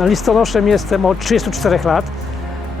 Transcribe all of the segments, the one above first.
Listonoszem jestem od 34 lat.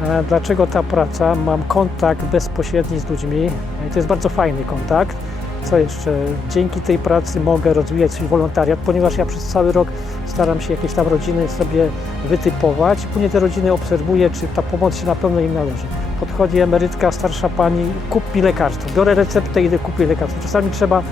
E, Dlaczego ta praca? Mam kontakt bezpośredni z ludźmi i to jest bardzo fajny kontakt. Co jeszcze? Dzięki tej pracy mogę rozwijać swój wolontariat, ponieważ ja przez cały rok staram się jakieś tam rodziny sobie wytypować. Później te rodziny obserwuję, czy ta pomoc się na pewno im należy. Podchodzi emerytka, starsza pani, kup mi lekarstwo. Biorę receptę i idę kupię lekarstwo. Czasami trzeba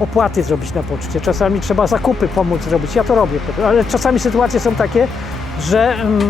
opłaty zrobić na poczcie, czasami trzeba zakupy pomóc zrobić. Ja to robię, ale czasami sytuacje są takie, że mm,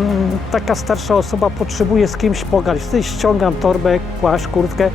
taka starsza osoba potrzebuje z kimś pogadać. Wtedy ściągam torbę, płaszcz, kurtkę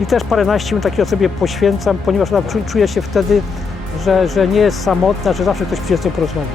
i też paręnaście minut takiej osobie poświęcam, ponieważ ona czu- czuje się wtedy, że, że nie jest samotna, że zawsze ktoś przyjdzie z nią porozmawiać.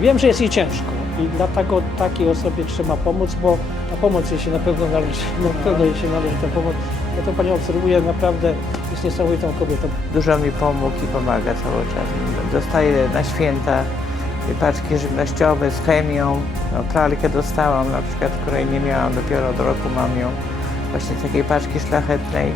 Wiem, że jest jej ciężko i dlatego takiej osobie trzeba pomóc, bo ta pomoc jej się na pewno należy, na pewno jej się należy ta pomoc. Ja tę panią obserwuję, naprawdę jest niesamowitą kobietą. Dużo mi pomógł i pomaga cały czas. Dostaję na święta paczki żywnościowe z chemią. No, pralkę dostałam na przykład, której nie miałam, dopiero od roku mam ją. Właśnie takiej paczki szlachetnej.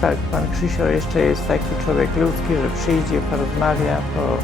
Tak, pan Krzysio jeszcze jest taki człowiek ludzki, że przyjdzie, porozmawia, po,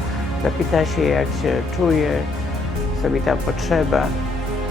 zapyta się jak się czuje, co mi tam potrzeba.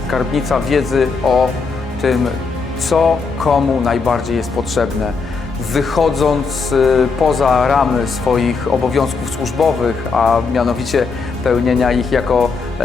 skarbnica wiedzy o tym, co komu najbardziej jest potrzebne. Wychodząc y, poza ramy swoich obowiązków służbowych, a mianowicie pełnienia ich jako e,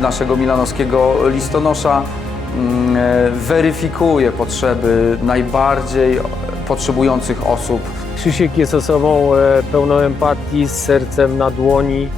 naszego milanowskiego listonosza, mm, e, weryfikuje potrzeby najbardziej potrzebujących osób Krzysiek jest osobą e, pełną empatii, z sercem na dłoni.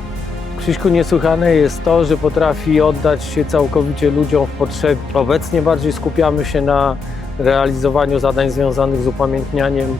Krzyśku niesłychane jest to, że potrafi oddać się całkowicie ludziom w potrzebie. Obecnie bardziej skupiamy się na realizowaniu zadań związanych z upamiętnianiem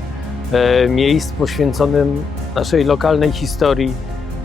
e, miejsc poświęconym naszej lokalnej historii.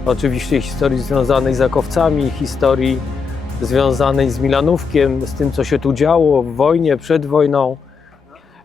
Oczywiście historii związanej z Jakowcami, historii związanej z Milanówkiem, z tym, co się tu działo w wojnie, przed wojną.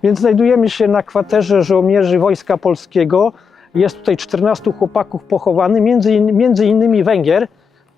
Więc znajdujemy się na kwaterze żołnierzy Wojska Polskiego. Jest tutaj 14 chłopaków pochowanych, między, in, między innymi Węgier,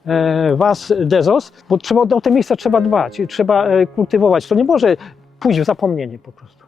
e, Was Dezos, bo trzeba, o te miejsca trzeba dbać, trzeba e, kultywować. To nie może pójść w zapomnienie po prostu.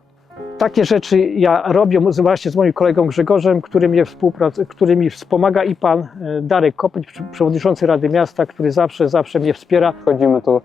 Takie rzeczy ja robię właśnie z moim kolegą Grzegorzem, który, mnie współprac- który mi wspomaga i pan e, Darek przy- przewodniczący Rady Miasta, który zawsze, zawsze mnie wspiera. Chodzimy tu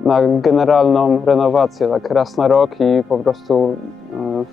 na generalną renowację, tak raz na rok i po prostu e,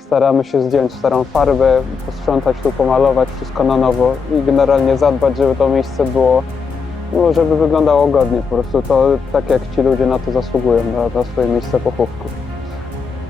staramy się zdjąć starą farbę, posprzątać tu, pomalować wszystko na nowo i generalnie zadbać, żeby to miejsce było, no, żeby wyglądało godnie. Po prostu to tak jak ci ludzie na to zasługują, na, na swoje miejsce pochówku.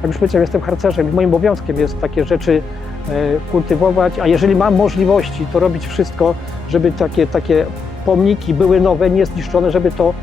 Jak już powiedziałem, jestem harcerzem i moim obowiązkiem jest takie rzeczy e, kultywować, a jeżeli mam możliwości, to robić wszystko, żeby takie, takie pomniki były nowe, niezniszczone, żeby to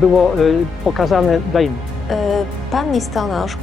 było e, pokazane dla innych. Y, Pan listonosz, y,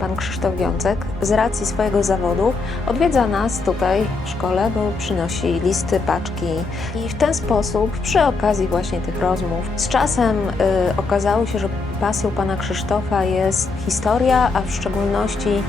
pan Krzysztof Wiącek, z racji swojego zawodu odwiedza nas tutaj w szkole, bo przynosi listy, paczki i w ten sposób, przy okazji właśnie tych rozmów, z czasem y, okazało się, że pasją pana Krzysztofa jest historia, a w szczególności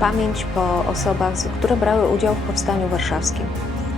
pamięć po osobach, które brały udział w Powstaniu Warszawskim.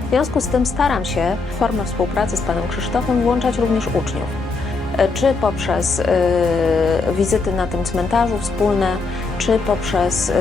W związku z tym staram się w formę współpracy z panem Krzysztofem włączać również uczniów czy poprzez y, wizyty na tym cmentarzu wspólne, czy poprzez y,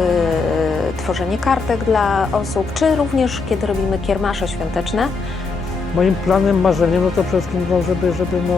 tworzenie kartek dla osób, czy również kiedy robimy kiermasze świąteczne. Moim planem, marzeniem, no to przede wszystkim, no, żeby, żeby no,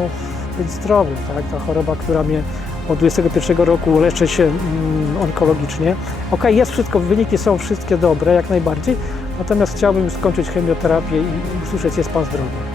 być zdrowym, tak? Ta choroba, która mnie od 21 roku leczy się mm, onkologicznie. Okej, jest wszystko, wyniki są wszystkie dobre, jak najbardziej, natomiast chciałbym skończyć chemioterapię i usłyszeć, jest Pan zdrowy.